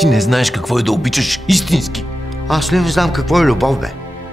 Ти не знаеш какво е да обичаш истински. Аз ли не знам какво е любов, бе?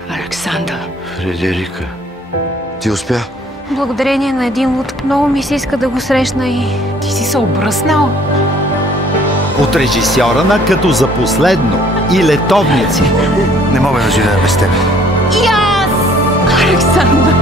Александър. Фредерика. Ти успя? Благодарение на един луд. Много ми се иска да го срещна и... Ти си се обръснал? От режисьора на Като за последно и Летовници. Не мога да живея без теб. И аз! Александър!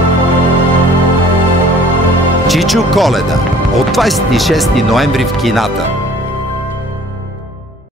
Чичо Коледа от 26 ноември в кината.